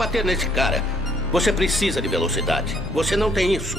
bater nesse cara, você precisa de velocidade. Você não tem isso.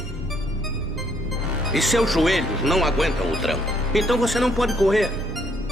E seus joelhos não aguentam o tranco. Então você não pode correr.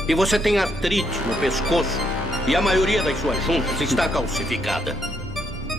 E você tem artrite no pescoço. E a maioria das suas juntas está calcificada.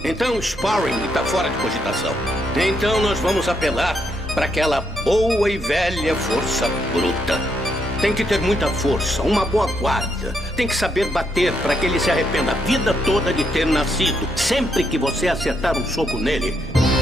Então sparring está fora de cogitação. Então nós vamos apelar para aquela boa e velha força bruta. Tem que ter muita força, uma boa guarda. Tem que saber bater para que ele se arrependa a vida toda de ter nascido. Sempre que você acertar um soco nele,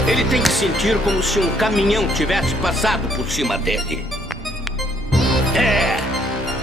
ele tem que sentir como se um caminhão tivesse passado por cima dele. É!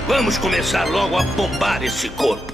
Vamos começar logo a bombar esse corpo.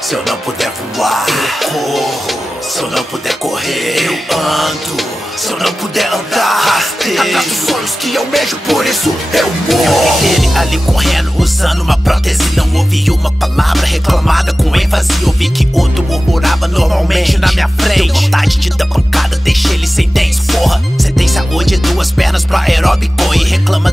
Se eu não puder voar, eu corro. Se eu não puder correr, eu ando. Se eu não puder andar, Atrás dos sonhos que almejo, por isso eu morro. Ele ali correndo, usando uma prótese Não ouvi uma palavra reclamada com ênfase. Ouvi que outro murmurava normalmente na minha frente. Deu vontade de dar pancada, deixei ele sem dentes. Porra, cê tem saúde, duas pernas pra aeróbico. E reclama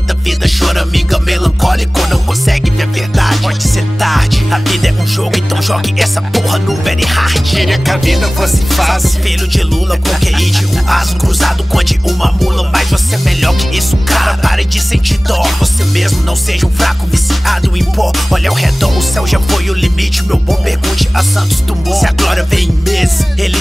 da vida, chora amiga melancólico. Não consegue ver a verdade, pode ser tarde A vida é um jogo, então jogue essa porra no very hard. Queria que a vida fosse fácil. Filho de Lula com QI de um aso cruzado com de uma mula Mas você melhor que isso, cara, pare de sentir dó. Você mesmo não seja um fraco viciado em pó. Olha ao redor, o céu já foi o limite. Meu bom pergunte a Santos Dumont. Se a glória vem em meses Ele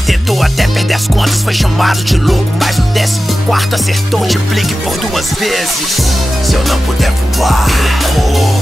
tentou até perder as contas, foi chamado de louco Mas no décimo quarto acertou, multiplique por duas vezes Se eu não puder voar, eu corro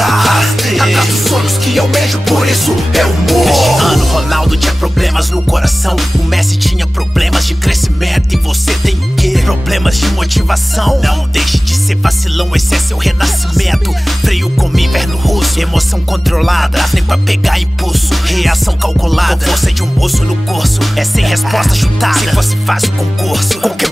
rasteiro Atrás dos sonhos que almejo, por isso eu morro. Neste ano, Ronaldo tinha problemas no coração. O Messi tinha problemas de crescimento E você tem o quê? Problemas de motivação? Não deixe de ser vacilão, esse é seu renascimento. Frio como inverno russo, emoção controlada. Nem pra pegar impulso, reação calculada. Força de um moço no curso, é sem resposta chutada. Se fosse fácil o concurso, qualquer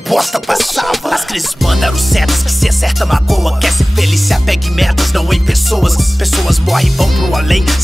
bosta passava? As crises mandaram setas que se acerta magoa. Quer ser feliz, se apegue metas, não em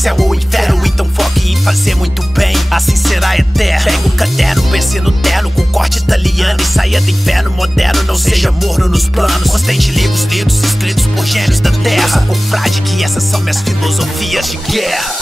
céu ou inferno Então foque em fazer muito bem, assim será eterno. Pega o caderno, pense no terno com corte italiano E saia do inferno moderno, não seja morno nos planos. Ostente livros lidos, escritos por gênios da terra. Com frade que essas são minhas filosofias de guerra.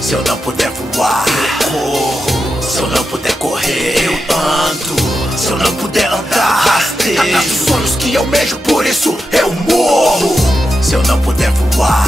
Se eu não puder voar, eu corro. Se eu não puder correr, eu ando. Se eu não puder andar, rasteiro. Atrás dos sonhos que almejo, por isso eu morro. Se eu não puder voar,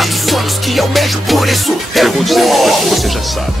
dos sonhos que almejo, por isso eu Pergunte sempre coisa que você já sabe.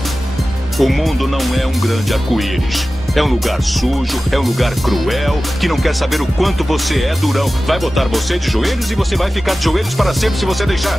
O mundo não é um grande arco-íris. É um lugar sujo, é um lugar cruel, que não quer saber o quanto você é durão. Vai botar você de joelhos e você vai ficar de joelhos para sempre se você deixar.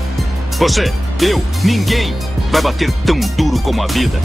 Você, eu, ninguém vai bater tão duro como a vida.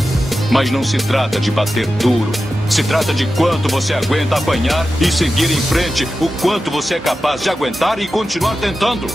Mas não se trata de bater duro. Se trata de quanto você aguenta apanhar e seguir em frente, o quanto você é capaz de aguentar e continuar tentando.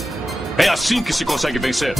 É assim que se consegue vencer.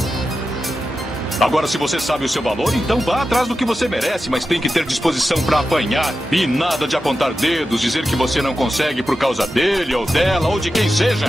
Agora, se você sabe o seu valor, então vá atrás do que você merece, mas tem que ter disposição para apanhar. E nada de apontar dedos, dizer que você não consegue por causa dele ou dela ou de quem seja.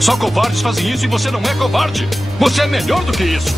Só covardes fazem isso e você não é covarde. Você é melhor do que isso.